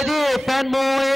ยที่แฟนมวย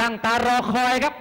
ตั้งตารอคอยครับ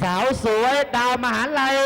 สาวสวยดาวมหาลัย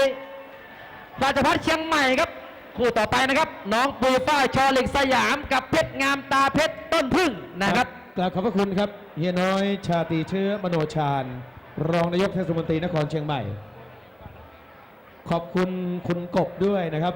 ราชพัฒเชียงใหม่ครับ คู่ต่อไปนะครับ น้องปุยฝ้ายชอเหล็กสยามกับเพชรงามตาเพชรต้นพึ่งนะครับกราบขอบพระคุณครับเฮียน้อยชาตรีเชื้อมโนชาญ รองนายกเทศมนตรีนครเชียงใหม่ ขอบคุณคุณกบด้วยนะครับ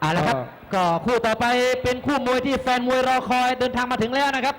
เอาละครับ ก็คู่ต่อไปเป็นคู่มวยที่แฟนมวยรอคอยเดินทางมาถึงแล้วนะครับ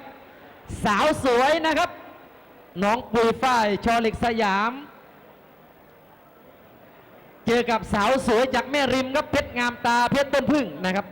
สาวสวยนะครับ น้องปุยฝ้ายชอเหล็กสยาม เจอกับสาวสวยจากแม่ริมครับเพชรงามตาเพชรต้นพึ่งนะครับ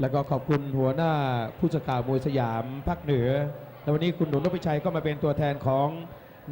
แล้วก็ขอบคุณหัวหน้าผู้จัดการมวยสยามภาคเหนือ แล้ววันนี้คุณหนุนรพิชัยก็มาเป็นตัวแทนของ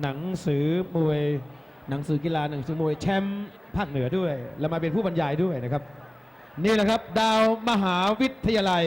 หนังสือมวย หนังสือกีฬาหนังสือมวยแชมป์ ภาคเหนือด้วย แล้วมาเป็นผู้บรรยายด้วยนะครับ นี่แหละครับ ดาวมหาวิทยาลัย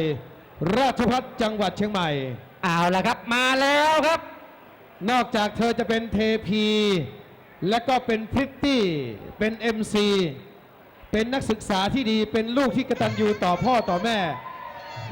ราชภัฏจังหวัดเชียงใหม่ เอาละครับมาแล้วครับ นอกจากเธอจะเป็นเทพี และก็เป็นพริตตี้ เป็น MC เป็นนักศึกษาที่ดีเป็นลูกที่กตัญญูต่อพ่อต่อแม่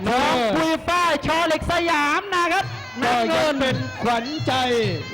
น้องเธอปุยฝ้ายชอเหล็กสยามนะครับก็น้ำยัเงิงนเป็นขวัญใจ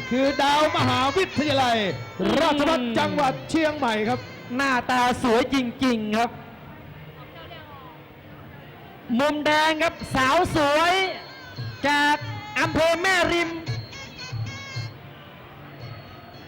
คือดาวมหาวิทยาลัยอืมราชภัฏจังหวัดเชียงใหม่ครับ หน้าตาสวยจริง ๆครับ มุมแดงครับสาวสวยจากอำเภอแม่ริม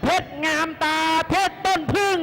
เพชรงามตาเพชรต้นพึ่ง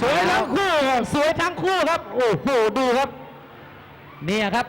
สวยทั้งคู่ครับสวยทั้งคู่ครับ โอ้โหดูครับ เนี่ยครับ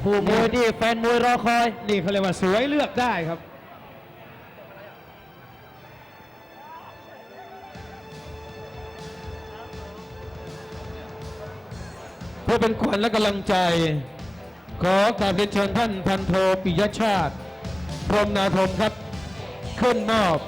คู่มวยที่แฟนมวยรอคอย นี่เขาเรียกว่าสวยเลือกได้ครับ พื่อเป็นขวัญและกำลังใจ ขอกราบเรียนเชิญท่านพันโทปิยชาติ พรหมนาพรหมครับ ขึ้นมอบ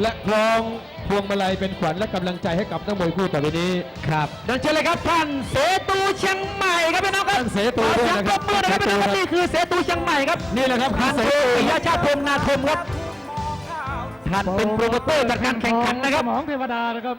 และคล้องพวงมาลัยเป็นขวัญและกำลังใจให้กับนักมวยคู่ต่อไปนี้ ครับเดินเชิญเลยครับท่านเสตูเชียงใหม่ครับพี่น้องครับท่านเสตูด้วยนะครับขอเสียงปรบมือหนะครับพี่น้องครับเสตูครับนี่คือเสตูเชียงใหม่ครับนี่แหละครับท่านเสเสตูปิยชาติพรหมนาคมครับท่านเป็นโปรโมเตอร์จัดการแข่งขันนะครับสมองเทวดานะครับ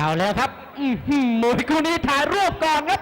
เอาแล้วครับอื้อหือมวยคู่นี้ถ่ายรูปก่อนครับ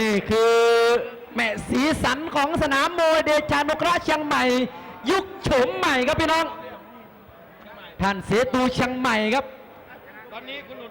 นี่คือแม่สีสันของสนามมวยเดชานุกระเชียงใหม่ ยุคโฉมใหม่ครับพี่น้อง ท่านเสตูเชียงใหม่ครับ ตอนนี้คุณหนุน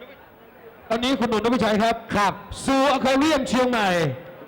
พิชัยครับครับซูอคาเรียมเชียงใหม่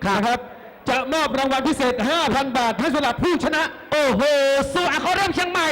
นะครับ จะมอบรางวัลพิเศษ 5,000 บาทให้สำหรับผู้ชนะ โอ้โหสู้อาคาเริ่มเชียงใหม่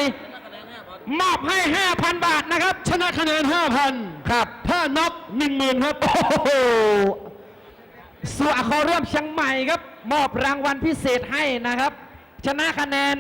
มอบให้ 5,000 บาทนะครับ ชนะคะแนน5,000 ครับ ถ้าน็อก10,000 ครับ โอ้โหสู้อาคาเริ่มเชียงใหม่ครับ มอบรางวัลพิเศษให้นะครับ ชนะคะแนน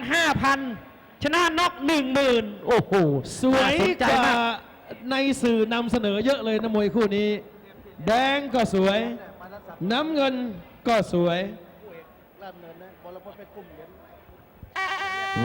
5,000 ชนะน็อก10,000 โอ้โหสวยน่าสนใจกว่ามาก ในสื่อนำเสนอเยอะเลยนะมวยคู่นี้ แดงก็สวย น้ำเงินก็สวย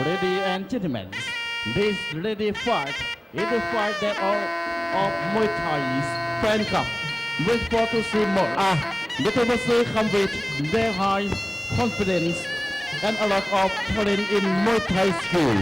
Ladies and gentlemen, this lady fight is the fight that all of Muay Thai's fan club wait for to see more. Ah, the people say come with their high confidence and a lot of talent in Muay Thai skill.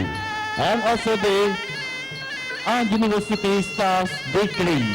And also the our university stars degree.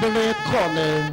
The red corner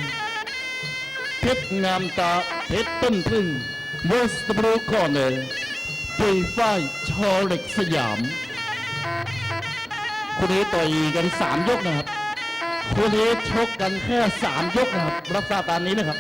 เพชรงามตาเพชรต้นพึ่ง West Blue Corner ปุยฝ้ายชอเหล็กสยาม คู่นี้ต่อยกัน3ยกนะครับคู่นี้ชกกันแค่3ยกนะครับรักษาตามนี้นะครับ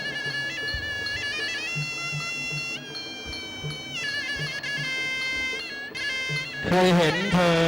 เคยเห็นเธอ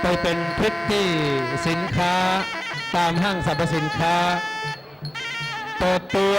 ไปเป็นพริตตี้สินค้าตามห้างสรรพสินค้า เปิดตัว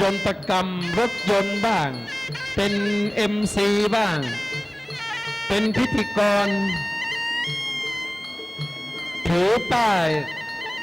ยนตกรรมรถยนต์บ้าง เป็น MC บ้าง เป็นพิธีกร ถือป้าย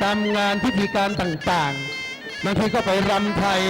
ตามงานพิธีการต่างๆบางทีก็ไปรำไทย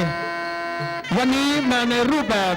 วันนี้มาในรูปแบบ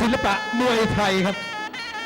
ศิลปะมวยไทยครับ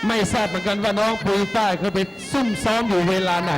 ไม่ทราบเหมือนกันว่าน้องปุยใต้เคยไปซุ่มซ้อมอยู่เวลาไหน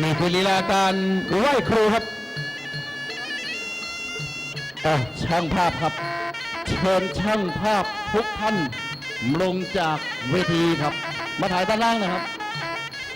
นี่คือลีลาการไหว้ครูครับช่างภาพครับ เชิญช่างภาพทุกท่านลงจากเวทีครับ มาถ่ายด้านล่างนะครับ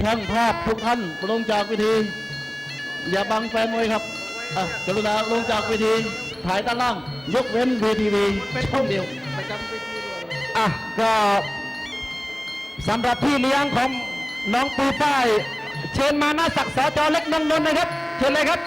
ช่างภาพทุกท่านลงจากเวที อย่าบังแฟนมวยครับอะกรุณาลงจากเวทีถ่ายด้านล่าง ยกเว้นวีทีวีช่องเดียวอะก็สำหรับพี่เลี้ยงของน้องปูฝ้าย เชิญมาหน้าศักดิ์สจเล็กนนท์นนท์นะครับ เชิญเลยครับ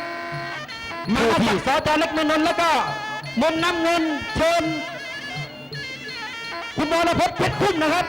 มาหน้าศักดิ์สจเล็กนนท์นนท์แล้วก็มุมน้ำเงินเชิญคุณบรพจน์เพชรคุ้มนะครับ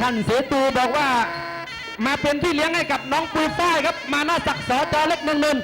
ท่านเสตูบอกว่า มาเป็นพี่เลี้ยงให้กับน้องปูฝ้ายครับ มาหน้าศักดิ์สจเล็กนนท์นนท์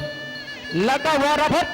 แล้วก็วรพจน์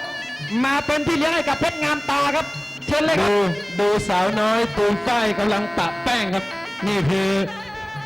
มาเป็นพี่เลี้ยงให้กับเพชรงามตาครับ เชิญเลยครับดูดูสาวน้อยตูนฝ้ายกำลังปะแป้งครับ นี่คือ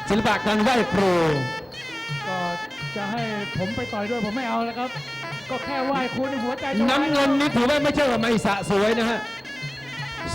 ศิลปะการไหว้ครู ก็จะให้ผมไปต่อยด้วยผมไม่เอาแล้วครับ ก็แค่ไหว้ครูในหัวใจจะไหว้น้ำเงินนี่ถือว่าไม่ใช่ว่าไม่สะสวยนะฮะ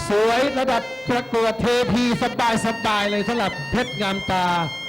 สวยระดับประกวดเทพีสบายสบายๆเลยสำหรับเพชรงามตา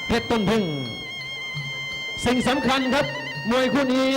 เพชรต้นพึ่ง สิ่งสำคัญครับ มวยคู่นี้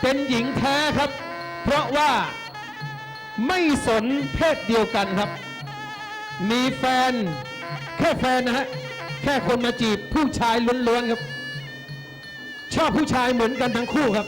เป็นหญิงแท้ครับ เพราะว่าไม่สนเพศเดียวกันครับ มีแฟนแค่แฟนนะฮะ แค่คนมาจีบผู้ชายล้วนๆครับ ชอบผู้ชายเหมือนกันทั้งคู่ครับ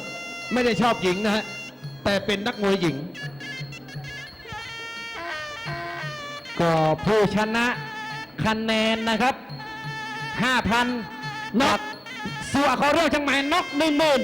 ไม่ได้ชอบหญิงนะฮะ แต่เป็นนักมวยหญิง ก็ผู้ชนะคะแนนนะครับ 5,000น็อก สัวเขาเรื่องจังหมายน็อกหนึ่งหมื่น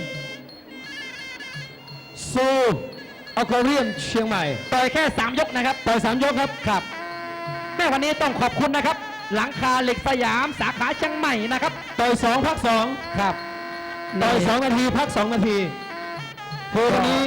ซูออคเรียนเชียงใหม่ต่อยแค่ 3 ยกนะครับต่อยสามยกครับครับแม่วันนี้ต้องขอบคุณนะครับ หลังคาเหล็กสยามสาขาเชียงใหม่นะครับต่อยสองพักสองครับต่อยสองนาทีพักสองนาทีคือวันนี้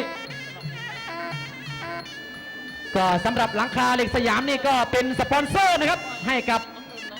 ก็สำหรับหลังคาเหล็กสยามนี่ก็เป็นสปอนเซอร์นะครับ ให้กับ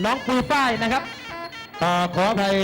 น้องปูฝ้ายนะครับ อ่าขออภัย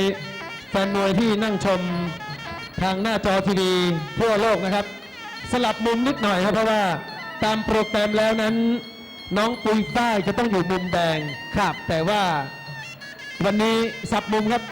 แฟนมวยที่นั่งชมทางหน้าจอทีวีทั่วโลกนะครับ สลับมุมนิดหน่อยครับเพราะว่าตามโปรแกรมแล้วนั้น น้องปุยฝ้ายจะต้องอยู่มุมแดงครับ แต่ว่าวันนี้สับมุมครับ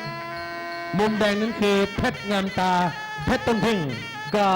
มุมแดงนั้นคือเพชรงามตาเพชรต้นพึ่งก็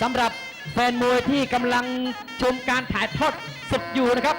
สำหรับแฟนมวยที่กำลังชมการถ่ายทอดสดอยู่นะครับ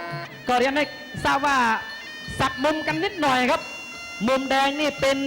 ก็เรียนให้ทราบว่าสับมุมกันนิดหน่อยครับ มุมแดงนี่เป็น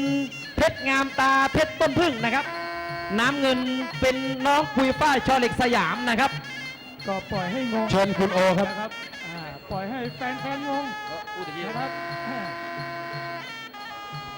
เพชรงามตาเพชรต้นพึ่งนะครับ น้ำเงินเป็นน้องปุยฝ้ายชอเหล็กสยามนะครับ ก็ปล่อยให้งงเชิญคุณโอครับ นะครับอ่าปล่อยให้แฟนๆงงนะครับอ่า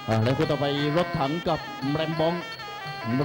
อ่าแล้วคู่ต่อไปรถถังกับแรมบอง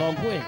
รองคู่เอก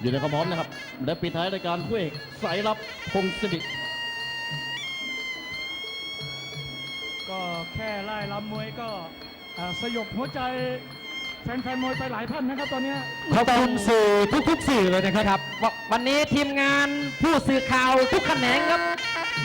อยู่ในความพร้อมนะครับ และปิดท้ายรายการคู่เอกสายลับพงศิริก็แค่ไล่ลำมวยก็อ่าสยบหัวใจ แฟนๆมวยไปหลายท่านนะครับตอนเนี้ยขอบคุณสื่อทุกๆสื่อเลยนะครับววันนี้ทีมงานผู้สื่อข่าวทุกแขนงครับ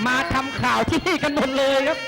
มาทำข่าวที่นี่กันหมดเลยครับ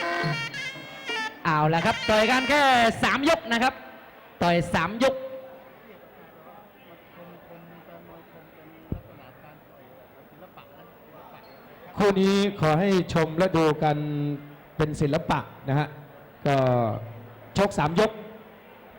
เอาละครับต่อยกันแค่3ยกนะครับ ต่อย3ยก คู่นี้ขอให้ชมและดูกันเป็นศิลปะนะฮะ ก็ชกสามยก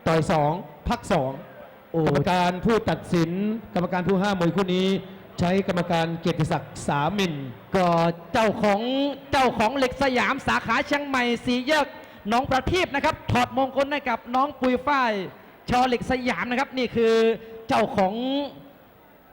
ต่อยสอง พักสองโอ้กรรมการผู้ตัดสิน กรรมการผู้ห้ามมวยคู่นี้ ใช้กรรมการเกียรติศักดิ์สามิน ก็เจ้าของเจ้าของเหล็กสยามสาขาเชียงใหม่สีแยกหน้องประทีปนะครับ ถอดมงคลให้กับน้องปุยฝ้ายชอเหล็กสยามนะครับ นี่คือเจ้าของ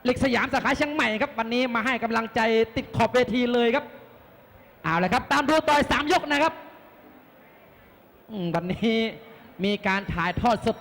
เหล็กสยามสาขาเชียงใหม่ครับ วันนี้มาให้กำลังใจติดขอบเวทีเลยครับเอาละครับ ตามดูต่อยสามยกนะครับอืมวันนี้มีการถ่ายทอดสด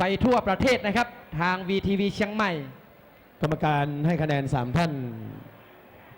ไปทั่วประเทศนะครับ ทาง VTV เชียงใหม่ กรรมการให้คะแนน 3 ท่าน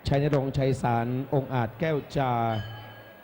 ชัยนรงค์ชัยสาร องค์อาจแก้วจา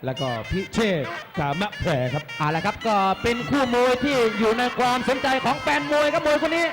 แล้วก็พิเชษฐ์กามะแผรครับ เอาละครับก็เป็นคู่มวยที่อยู่ในความสนใจของแฟนมวยครับมวยคนนี้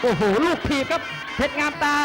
โอ้โห ลูกถีบครับเพชรงามตา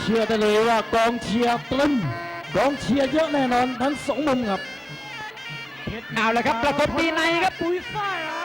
เชื่อได้เลยว่ากองเชียร์ตรึมกองเชียร์เยอะแน่นอนทั้งสองมุมครับ เอาละครับประกบตีในครับ ปุยฝ้ายเห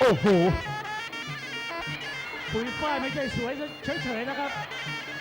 โอ้โหปุยฝ้ายไม่ใช่สวยเฉยๆนะครับ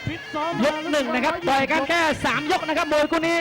ฟิตซ้อมยมากหนึ่งนะครับต่อยกันแค่ 3 ยกนะครับมวยคู่นี้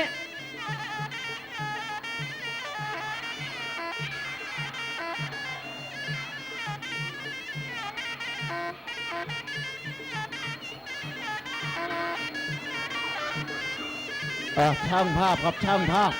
อะช่างภาพครับช่างภาพ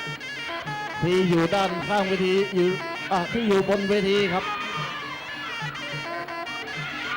ที่อยู่ด้านข้างเวทีอยู่อะที่อยู่บนเวทีครับ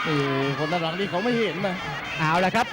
นี่คนด้านหลังนี่เขาไม่เห็นนะเอาละครับ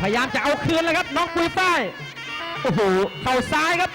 พยายามจะเอาคืนแล้วครับ น้องปุยฝ้ายโอ้โหเข่าซ้ายครับ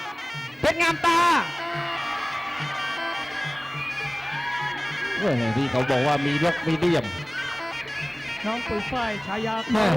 เพชรงามตาเว้ยที่เขาบอกว่ามีล็อกมีเดียม น้องปุยฝ้ายฉายาแม่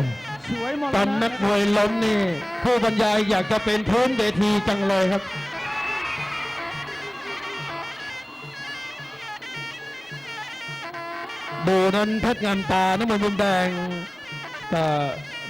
สวยมรตอนณะนักมวยล้มนี่ ผู้บรรยายอยากจะเป็นพื้นเวทีจังเลยครับ ดูนั้นเพชรงามตา น้ำมันมุมแดงก็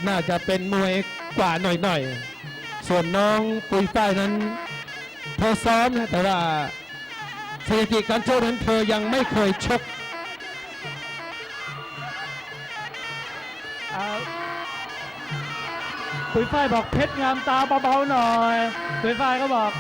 น่าจะเป็นมวยกว่าหน่อยๆ ส่วนน้องปุยฝ้ายนั้น เธอซ้อมนะแต่ว่าสถิติการชกนั้นเธอยังไม่เคยชกปุยฝ้ายบอกเพชรงามตาเบาๆหน่อยปุยฝ้ายก็บอก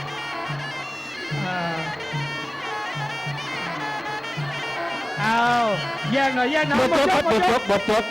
าเอาแยกหน่อยแยกหน่อยบทจบครับบทจบบทจบ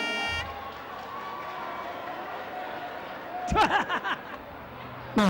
แม่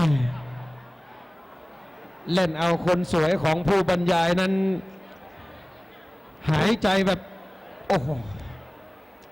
เล่นเอาคนสวยของผู้บรรยายนั้น หายใจแบบ โอ้โห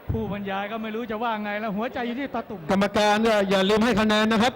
ผู้บรรยายก็ไม่รู้จะว่าไงแล้วหัวใจอยู่ที่ตาตุ่มกรรมการก็อย่าลืมให้คะแนนนะครับ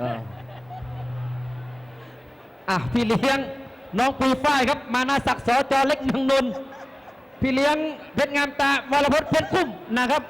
อ่าอะพี่เลี้ยง น้องปุยฝ้ายครับ มานาศักดิ์สจเล็กเมืองนนท์พี่เลี้ยงเพชรงามตาวรพจน์เพชรคุ้มนะครับ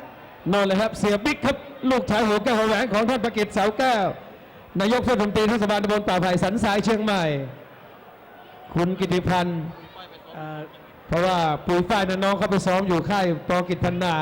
นอนเลยครับเสียบิ๊กครับลูกชายหัวแก้วหัวแหวนของท่านประกิตเสาแก้วนายกเทศมนตรีเทศบาลตำบลป่าไผ่สันทรายเชียงใหม่ คุณกิติพันธ์เพราะว่าปุยฝ้ายนั้นน้องเขาไปซ้อมอยู่ค่ายปอกิจพันนา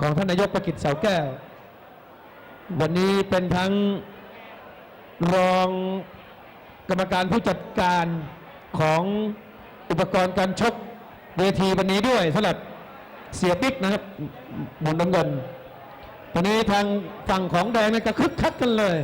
ของท่านนายกประกิตเสาแก้ว วันนี้เป็นทั้งรองกรรมการผู้จัดการ ของอุปกรณ์การชกเวทีวันนี้ด้วยสำหรับเสียบิ๊กนะครับหมุนน้ำเงินตอนนี้ทางฝั่งของแดงนี่ก็คึกคักกันเลย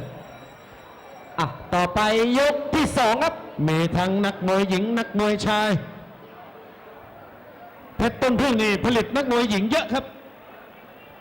อะต่อไปยกที่สองครับ มีทั้งนักมวยหญิงนักมวยชายเพชรต้นพึ่งนี่ผลิตนักมวยหญิงเยอะครับ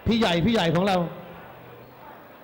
พี่ใหญ่พี่ใหญ่ของเรา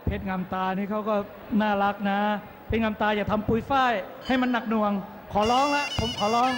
เพชรงามตานี่เขาก็น่ารักนะ เพชรงามตาอย่าทำปุ๋ยฝ้ายให้มันหนักหน่วง ขอร้องละผมขอร้อง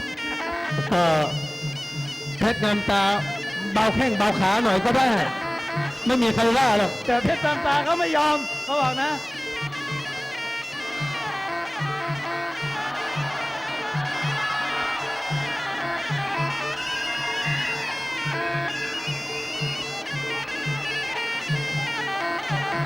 ก็เพชรงามตาเบาแข้งเบาขาหน่อยก็ได้ ไม่มีใครว่าหรอกแต่เพชรงามตาเขาไม่ยอมเขาบอกนะ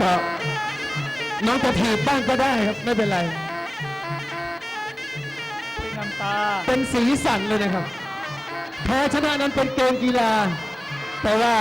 ก็น้องจะถีบบ้างก็ได้ครับ ไม่เป็นไรเพชรงาม ตา เป็นสีสันเลยนะครับ แพ้ชนะนั้นเป็นเกมกีฬา แต่ว่า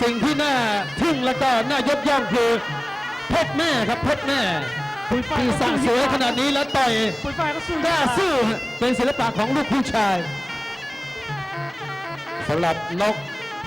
สิ่งที่น่าทึ่งแล้วก็น่ายกย่องคือเพชรแม่ครับเพชรแม่ปุยฝ้ายที่เขาสร้างสวยขนาดนี้แล้วต่อยปุยฝ้ายก็สู้กล้าสู้เป็นศิลปะของลูกผู้ชายสำหรับนก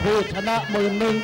ผู้ชนะหมื่นหนึ่ง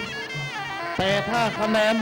แต่ถ้าคะแนน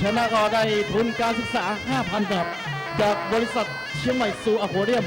ชนะก็ได้ทุนการศึกษา 5,000ครับจากบริษัทเชียงใหม่ซูอะโคเรียม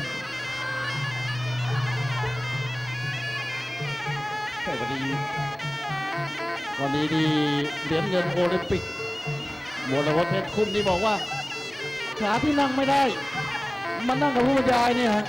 วันนี้วันนี้ดีเหรียญเงินโอลิมปิกมวลวัฒน์เพชรคุ้มนี่บอกว่า ขาที่นั่งไม่ได้ มันนั่งกับผู้บรรยายเนี่ยฮะ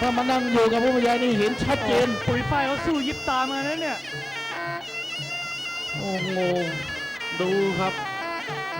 ถ้ามานั่งอยู่กับผู้บรรยายนี่เห็นชัดเจนปุยฝ้ายเขาสู้ยิบตามานะเนี่ย โอ้โหดูครับ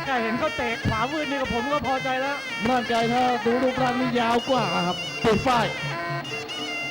แค่เห็นเขาเตะขวาวืดนี่กับผมก็พอใจแล้วร่างกายถ้าดูรูปร่างนี่ยาวกว่าครับปุยฝ้าย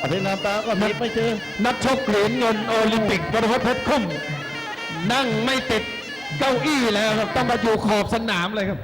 อภินันตาก็หนีไปเจอ นักชกเหรียญเงินโอลิมปิกวรพจน์เพชรคุ้มนั่งไม่ติดเก้าอี้แล้วครับต้องมาอยู่ขอบสนามเลยครับ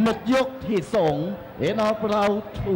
หมดยกที่สองเอ็นอฟเราทู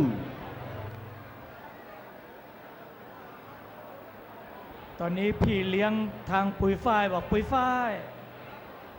ตอนนี้พี่เลี้ยงทางปุยฝ้ายบอกปุยฝ้าย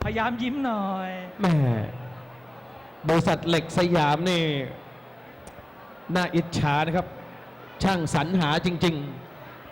พยายามยิ้มหน่อยแม่บริษัทเหล็กสยามนี่ น่าอิจฉานะครับ ช่างสรรหาจริง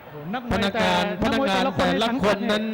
โอ้โหนักมๆ พวยนักแต่งานพนักงานแต่ละคนนั้น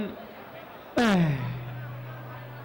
แม่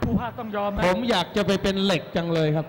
ผู้ภาคต้องยอมนะ ผมอยากจะไปเป็นเหล็กจังเลยครับ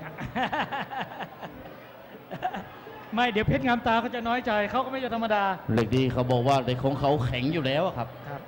ไม่เดี๋ยวเพชรงามตาเขาจะน้อยใจเขาก็ไม่ใช่ธรรมดาเหล็กดีเขาบอกว่าเหล็กของเขาแข็งอยู่แล้วอะครับครับ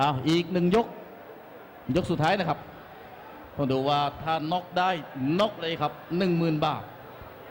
อ้าวอีกหนึ่งยก ยกสุดท้ายนะครับต้องดูว่าถ้าน็อกได้น็อกเลยครับ 10,000 บาท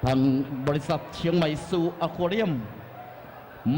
ทางบริษัทเชียงใหม่ซูอควาเรียม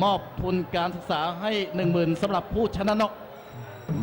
มอบทุนการศึกษาให้ 10,000สำหรับผู้ชนะน็อก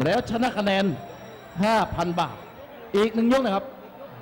แล้วชนะคะแนน 5,000 บาท อีกหนึ่งยกนะครับ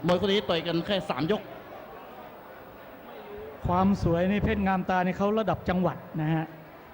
มวยคนนี้ต่อยกันแค่ 3 ยก ความสวยในเพชรงามตาในเขาระดับจังหวัดนะฮะ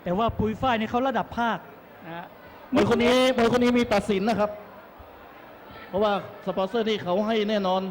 แต่ว่าปุยฝ้ายในเขาระดับภาคนะฮะมวยคนนี้มวยคนนี้มีตัดสินนะครับ เพราะว่าสปอนเซอร์นี่เขาให้แน่นอน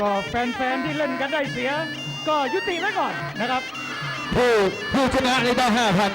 ก็แฟนๆที่เล่นกันได้เสีย ก็ยุติไว้ก่อนนะครับ ผู้ผู้ชนะนี่ได้ห้าพัน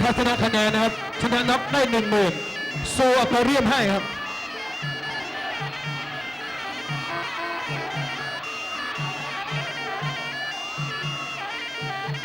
ถ้าชนะคะแนนนะครับ ชนะน็อกได้หนึ่งหมื่นซูอควาเรียมให้ครับ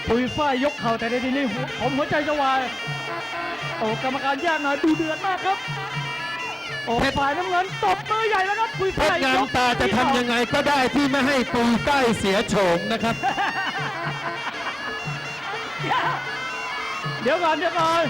ปุยฝ้ายยกเข่าแต่ในทีนี้หัวผมหัวใจจะวาย โอ้กรรมการแยกหน่อยดูเดือดมากครับ โอ้เพชรฝ่ายน้ำเงินตบมือใหญ่แล้วครับปุยเพฝ้าชยรงามตาจะทำยังไงก็ได้ที่ไม่ให้ปุยใต้เสียโฉมนะครับ เดี๋ยวก่อนเดี๋ยวก่อน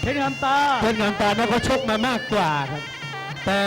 เพชรงามตา เพชรงามตาเนี่ยเขาชกมามากกว่าครับ แต่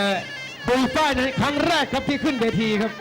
ปุยฝ้ายในครั้งแรกครับที่ขึ้นเวทีครับ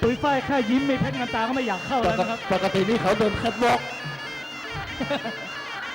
ปุยฝ้ายแค่ยิ้มมีเพชรงามตาก็ไม่อยากเข้าปแล้วกนะครับ ปกตินี่เขาเดินแคทวอล์ก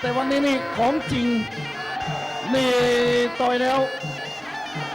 แต่วันนี้นี่ของจริงนี่ต่อยแล้ว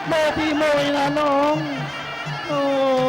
โมพี่โมยนะน้อง โอ้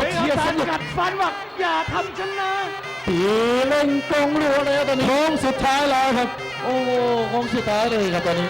เพชรเชียร์งาสมนุตากกัดฟันว่าอย่าทำฉันนะตีเล่นกงรัวเลยตอนนี้โค้งสุดท้ายแล้วครับ โอ้คงสุดท้ายเลยครับตอนนี้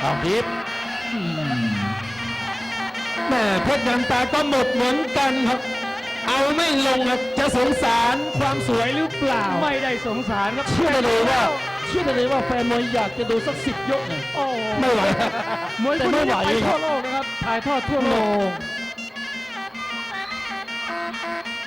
เอาทิพย์แม่เพชรงามตาก็หมดเหมือนกันครับ เอาไม่ลงครับจะสงสารความสวยหรือเปล่า ไม่ได้สงสารครับเชื่อได้เลยว่าเชื่อได้เลยว่าแฟนมวยอยากจะดูสักสิบยกเนี่ยโอ้ไม่ไหวมวยแต่คู่ไม่นี้ไหวไปครัทั่บวโลกนะครับถ่ายทอดทั่วโลโอ้ก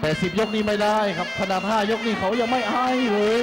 แต่สิบยกนี้ไม่ได้ครับขนาดห้ายกนี่เขายังไม่ให้เลย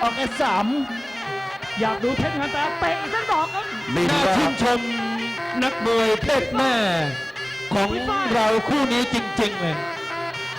เอาแค่สามอยากดูเพชรงามตาเตะอีกสักดอกครับน่าชื่นชมนักมวยเพชรแม่ของเราคู่นี้จริง ๆ เลย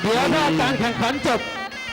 เดี๋ยวถ้าการแข่งขันจบ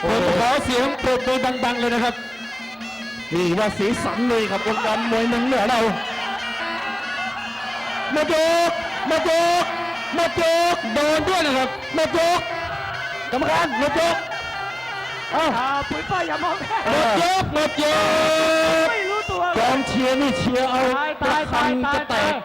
ผมขอเสียงปรบมือดัง ๆ เลยนะครับนี่ว่าสีสันเลยครับวงการมวยเมืองเหนือเราหมดยกหมดยกหมดยกโดนด้วยนะครับหมดยกกรรมการหมดยกเอ้าอ่าปุ๋ยฝ้ายอย่ามองแค่เออยกหมดยกไม่รู้ตัวกองเชียร์นี่เชียร์เอาตายตายระฆัตายงตายจะแตตายก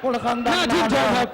คนละครังดังน่าชื่นชมครับ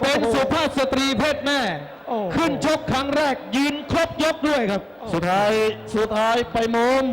เป็นสุภาพสตรีเพศแม่โอ้โห ขึ้นชกครั้งแรก ยืนครบยกด้วยครับ สุดท้ายสุดท้ายไปมุม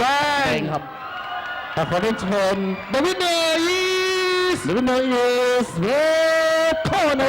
ได้เองครับแต่ขอเรียนเชิญ The winner is หรือเนยสเวทโคเน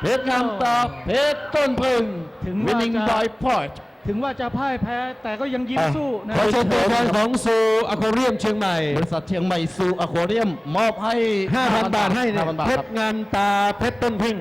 เพชรงามตาเพชรต้นพึ่งถึงว่า winning จะ by point ถึงว่าจะพ่ายแพ้แต่ก็ยังยิ้มอะสู้นะขอเชิญตัวแทนของซูอควาเรียมเชียงใหม่ บริษัทเชียงใหม่ซูอควาเรียมมอบให้ 5,000 บาทให้เนี่ย5,000บาทเพคชรับรงามตาเพชรต้นพึ่ง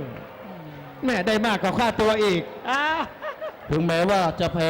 แม่ได้มากกว่าค่าตัวอีกอ่าถึงแม้ว่าจะแพ้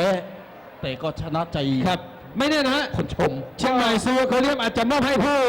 แต่ก็ชนะใจครับ ไม่แน่นะฮะคนชม เชียงใหม่ซูอควาเรียมอาจจะมอบให้ผู้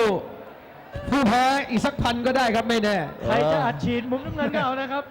ผู้แพ้อีกสักพันก็ได้ครับไม่แน่ ใครจะอัดฉีดมุมน้ำเงินก็เอานะครับ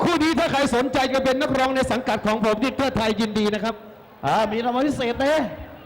คู่นี้ถ้าใครสนใจจะเป็นนักร้องในสังกัดของผมที่เพื่อไทยยินดีนะครับอ่ามีรางวัลพิเศษเด้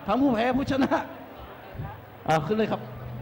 ทั้งผู้แพ้ผู้ชนะอ่าขึ้นเลยครับ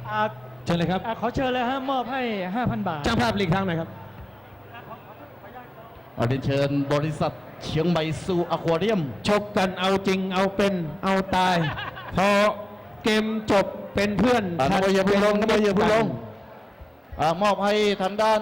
อ่าเชิญเลยครับอ่าขอเชิญเลยฮะมอบให้ 5,000 บาทจ้างภาพหลีกทางหน่อยครับเอาเรียนเชิญบริษัทเชียงใหม่ซูอควาเรียม ชกกันเอาจริงเอาเป็นเอาตาย พอเกมจบเป็นเพื่อนอ่าน้ำมันอย่าเพิ่งลงน้ำมันอย่าเพิ่งลงกันอ่ามอบให้ทางด้าน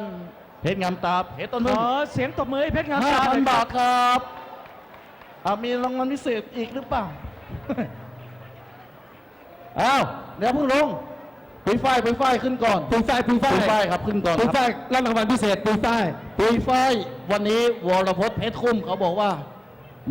เพชรงามตาเพชรต้นขพึ่งอเสียงตบมือให้เพชรงามห้าตาพันหน่อยบาทครับอ่ามีรางวัลพิเศษอีกหรือเปล่า อ้าวเดี๋ยวเพิ่งลงปุยฝ้ายปุยฝ้ายขึ้นก่อนปุยฝ้ายปุยฝ้ายปุยฝ้ายครับขึ้นก่อนปุยครับฝ้ายรับรางวัลพิเศษปุยฝ้ายปุยฝ้ายวันนี้วรพจน์เพชรคุ้มเขาบอกว่า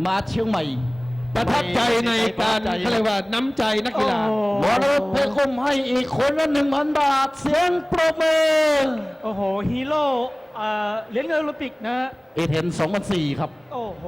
มาเชียงใหม่ ประทับใจในการประทับใจเขาเรียกว่าน้ำใจนักกีฬาโอ้วรพจน์เพชรคุ้มให้อีกคนละหนึ่งพันบาท เสียงปรบมือโอ้โหฮีโร่อ่าเหรียญเงินโอลิมปิกนะฮะเอเทน2004 ครับ โอ้โห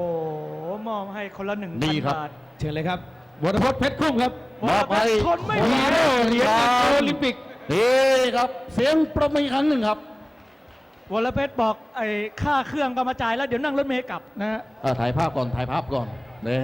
มอบให้คนละหนึ่งดีพันครับบาทเชิญเลยครับวรพจน์เพชรคุ้มครับมอบให้ทนไม่ไหวฮีโร่เหรียญเงินโอลิมปิกนี่ครับเสียงปรบมืออีกครั้งหนึ่งครับวรเพชรบอกไอ้ค่าเครื่องก็มาจ่ายแล้วเดี๋ยวนั่งรถเมล์กลับนะฮะอ่าถ่ายภาพก่อนถ่ายภาพก่อน นี่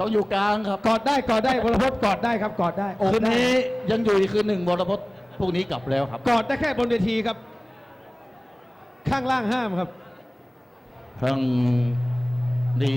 ต้องอยู่กลางครับกอดได้กอดได้วรพจน์กอดได้ครับกอดได้โอบคืนได้นี้ยังอยู่อีกคืนหนึ่งวรพจน์พรุ่งนี้กลับแล้วครับ กอดได้แค่บนเวทีครับ ข้างล่างห้ามครับ ทางดี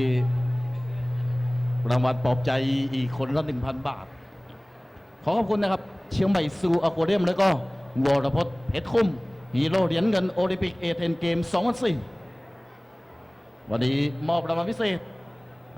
รางวัลปลอบใจอีกคนละหนึ่งพันบาท ขอขอบคุณนะครับ เชียงใหม่ซูอะควาเรียม แล้วก็วรพจน์เพชรคุ้มฮีโร่เหรียญเงินโอลิมปิกเอเธนเกม 2004 วันนี้มอบรางวัลพิเศษ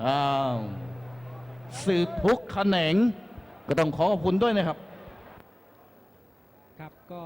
อ้าวสืบทุกแขนงก็ต้องขอขอบคุณด้วยนะครับ ครับก็